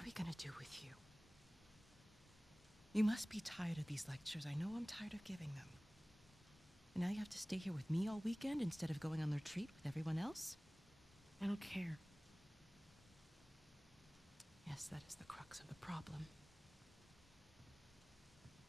What are we gonna do with you? You must be tired of these lectures. I know I'm tired of giving them. And now you have to stay here with me all weekend instead of going on the retreat with everyone else? I don't care. Yes, that is the crux of the problem.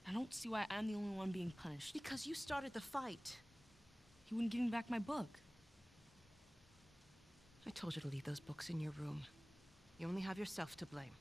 I don't see why I'm the only one being punished. Because you started the fight. He wouldn't give me back my book. I told you to leave those books in your room. You only have yourself to blame.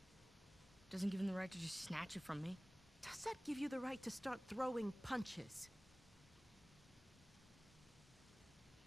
Doesn't give him the right to just snatch it from me. Does that give you the right to start throwing punches?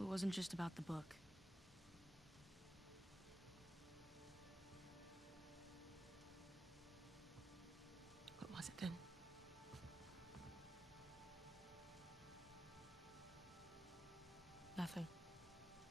It wasn't just about the book. What was it then? Nothing.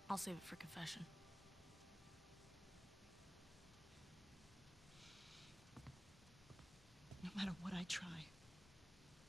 I'll save it for confession. No matter what I try,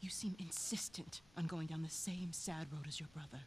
you seem insistent on going down the same sad road as your brother.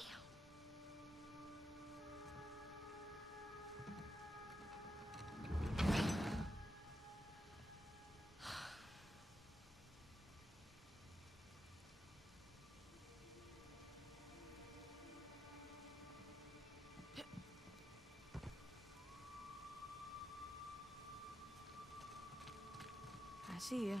See you.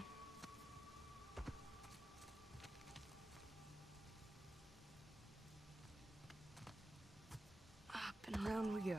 Up and around we go.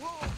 Whoa!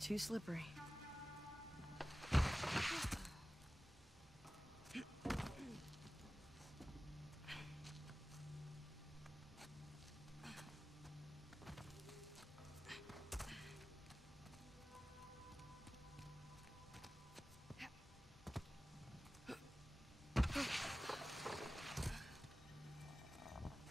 Too slippery.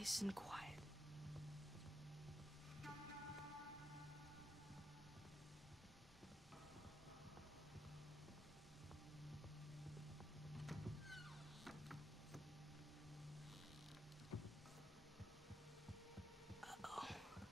nice and quiet.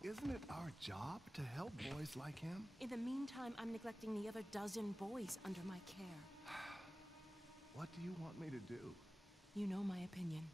Isn't it our job to help boys like him? In the meantime, I'm neglecting the other dozen boys under my care. what do you want me to do? You know my opinion.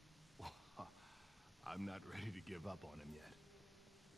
I'm not ready to give up on him yet.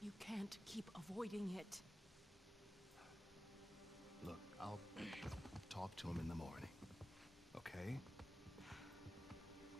You can't keep avoiding it. Look, I'll talk to him in the morning. Okay?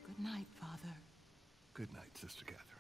Good night, Father. Good night, Sister Catherine.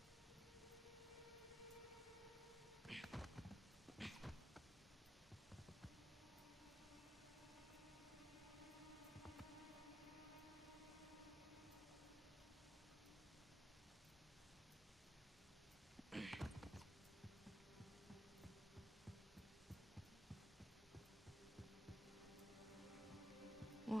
Whoa.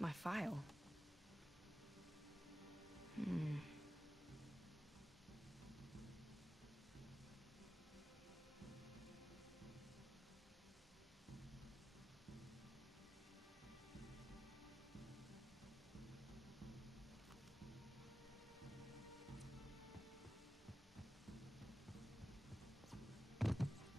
My file. Hmm.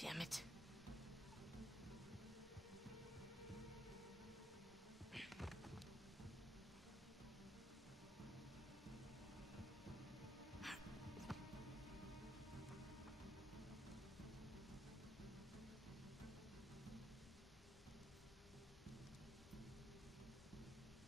Damn it.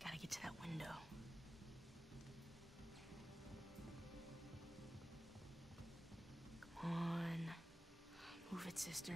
Gotta to that window. Come on. Move it, sister.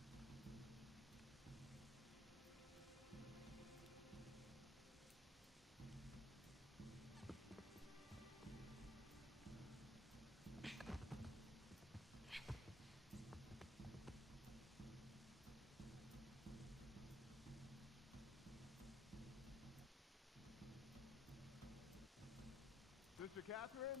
Catherine?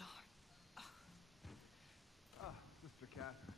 Darn. Ah, Sister Catherine.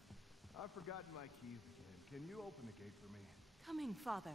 I've forgotten my keys again. Can you open the gate for me? Coming, Father.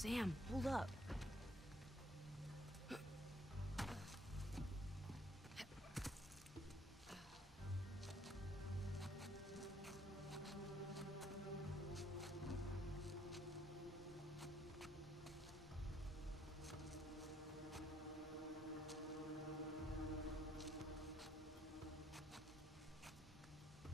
Sam, hold up.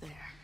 There.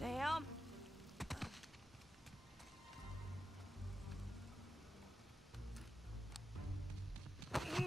Sam?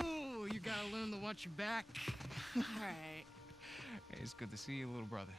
Ooh, you gotta learn to watch your back. Alright. Hey, it's good to see you, little brother.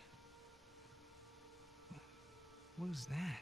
What was that?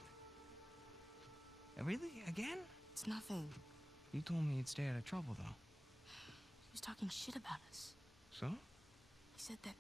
Uh, Really? Again? It's nothing. You told me you'd stay out of trouble, though. He was talking shit about us. So? He said that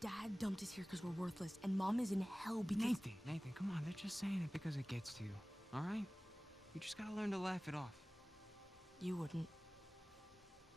Dad dumped us here because we're worthless, and Mom is in hell because. Nathan, Nathan, come on. They're just saying it because it gets to you. All right? You just gotta learn to laugh it off. You wouldn't.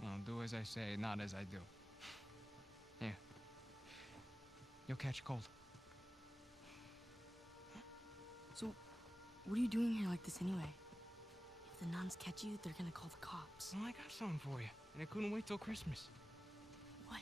Well, do as I say, not as I do. Here. You'll catch a cold. So, what are you doing here like this anyway? If the nuns catch you, they're gonna call the cops. Well, I got something for you, and I couldn't wait till Christmas. What?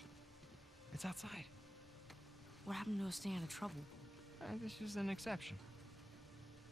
It's outside. What happened to us staying out of trouble? Uh, this is an exception.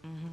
Mm-hmm.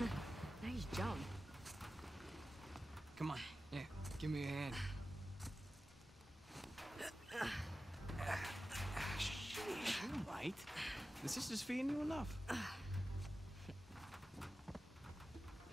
nice jump. Come on. Yeah, give me a hand. Sheesh, you right. The sister's feeding you enough.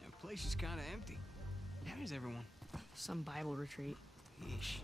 The place is kind of empty. Where's everyone? Some Bible retreat. Yeesh.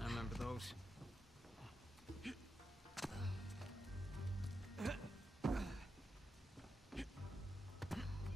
I remember those.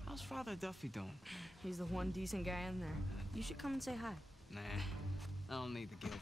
How's Father Duffy doing? He's the one decent guy in there. You should come and say hi. Nah, I don't need the guilt.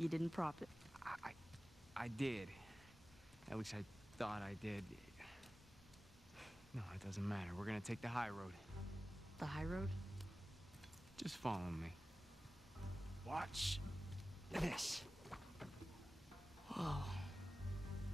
You didn't prop it. I, I, I did. At least I thought I did. No, it doesn't matter. We're gonna take the high road. The high road? Just follow me. Watch this. Whoa.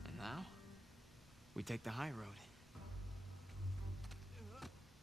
And now, we take the high road.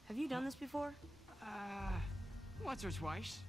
Have you done this before? Uh, once or twice.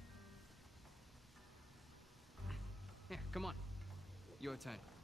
Here, come on. Your turn.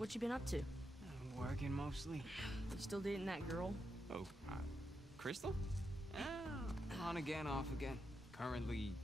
What you been up to? Uh, Working mostly. You still dating that girl? Oh, uh, Crystal? Ah, on again, off again. Currently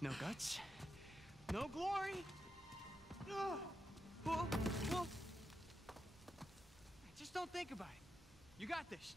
No guts. No glory. No. Whoa, whoa. Just don't think about it. You got this.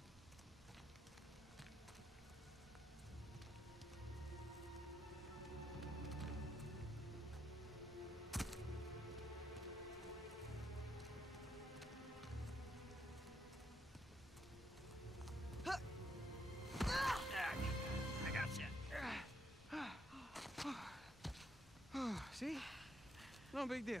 No big deal.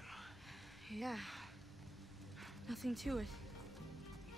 Yeah. Nothing to it.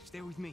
Stay with me.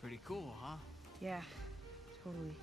Pretty cool, huh? Yeah, totally.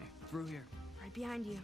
Hey, through here. Right behind you.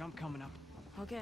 Jump coming up. Okay.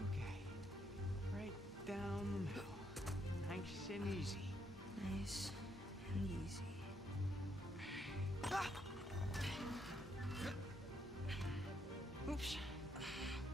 Okay. Right down the middle. Nice and easy. Nice and easy. Ah! Oops.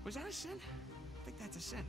Was that a sin? I think that's a sin.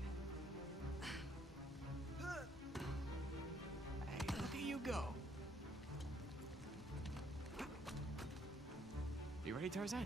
Ready, Tarzan?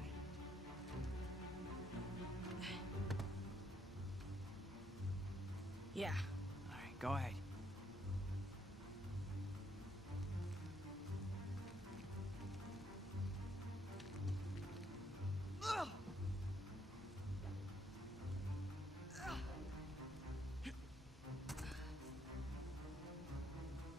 Yeah. All right, go ahead.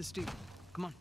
The. Come on.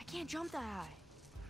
I can't jump that high.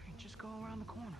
Right, just go around the corner.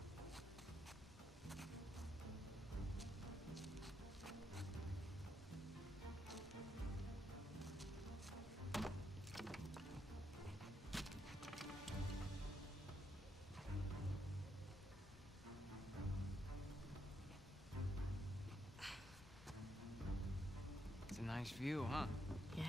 Nice view, huh? Yeah.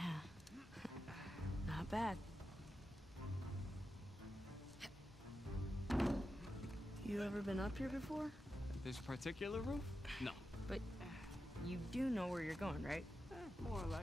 Not bad. You ever been up here before? This particular roof? No. But you do know where you're going, right? Eh, more or less.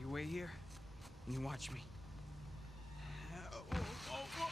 You wait here, and you watch me. Oh, oh, oh, oh.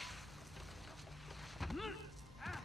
Hmm. Ah.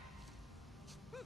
Whew.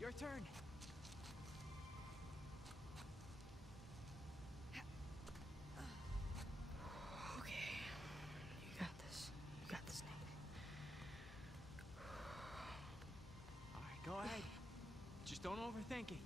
Your turn. Okay. You got this. You got this, Nate. All right, go ahead. Just don't overthink it.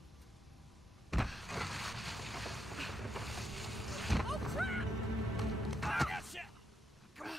Oh, crap! Gotcha! Come on.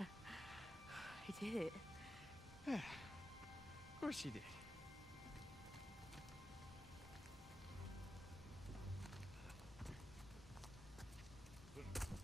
I did it. Of course you did.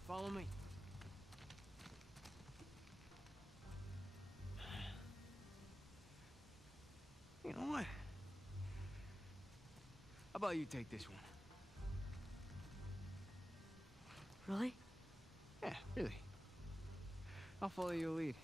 Follow me. You know what? How about you take this one? Really? Yeah, really. I'll follow your lead.